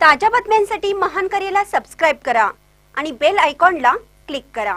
ताज्या बातम्यांसाठी महान करेला सबस्क्राईब करा आणि बेल आयकॉनला क्लिक करा.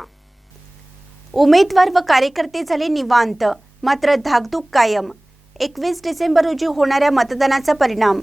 उमेदवार व कार्यकर्ते झाले निवांत मात्र धाकधूक कायम. एकवीस डिसेंबर रोजी होणाऱ्या मतदानाचा परिणाम.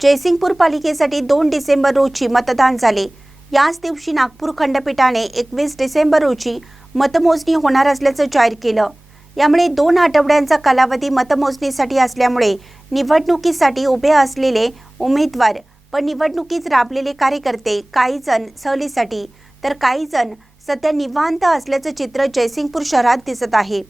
जयसिंगपूर पालिकेसाठी दोन डिसेंबर रोजी मतदान झाले. याच दिवशी नागपूर खंडपीठाने एकवीस डिसेंबर रोजी मतमोजणी होणार असल्याचं जाहीर केलं. यामुळे दोन आठवड्यांचा कालावधी मतमोजणीसाठी असल्यामुळे निवडणुकीसाठी उभे असलेले उमेदवार पण निवडणुकीत राबलेले कार्यकर्ते काही जण सहलीसाठी तर काही जण सध्या निवांत असल्याचं चित्र जयसिंगपूर शहरात दिसत आहे.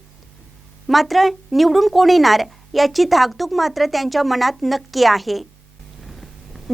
मात्र निवडून कोण येणार याची धाकधूक मात्र त्यांच्या मनात नक्की आहे.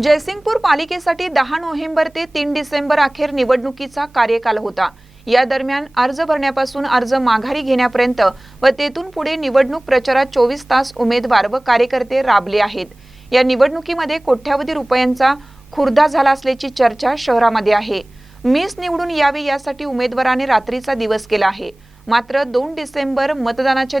जयसिंगपूर पालिकेसाठी दहा नोव्हेंबर ते तीन डिसेंबर अखेर निवडणुकीचा कार्यकाल होता. या दरम्यान अर्ज भरण्यापासून अर्ज माघारी घेण्यापर्यंत व तेथून पुढे निवडणूक प्रचारात चोवीस तास उमेदवार व कार्यकर्ते राबले आहेत. या निवडणुकीमध्ये कोट्यावधी रुपयांचा खुर्दा झाला असल्याची चर्चा शहरामध्ये आहे. मीच निवडून यावे यासाठी उमेदवाराने रात्रीचा दिवस केला आहे. मात्र दोन डिसेंबर मतदानाच्या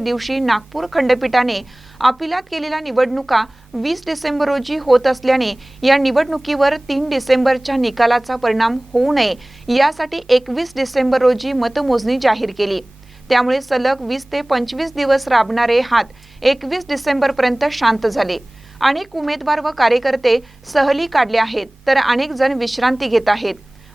दिवशी नागपूर खंडपीठाने अपिलात केलेल्या निवडणुका वीस डिसेंबर रोजी होत असल्याने या निवडणुकीवर तीन डिसेंबरच्या निकालाचा परिणाम होऊ नये यासाठी एकवीस डिसेंबर रोजी मतमोजणी जाहीर केली. त्यामुळे सलग वीस ते पंचवीस दिवस राबणारे हात एकवीस डिसेंबरपर्यंत शांत झाले. अनेक उमेदवार व कार्यकर्ते सहली काढले आहेत तर अनेक जण विश्रांती घेत आहेत.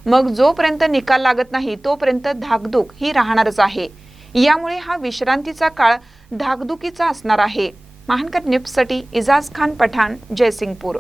मग जोपर्यंत निकाल लागत नाही तोपर्यंत धाकधूक ही राहणारच आहे. यामुळे हा विश्रांतीचा काळ धाकधुकीचा असणार आहे. महानकर निप्ससाठी इजाज खान पठाण जयसिंगपूर.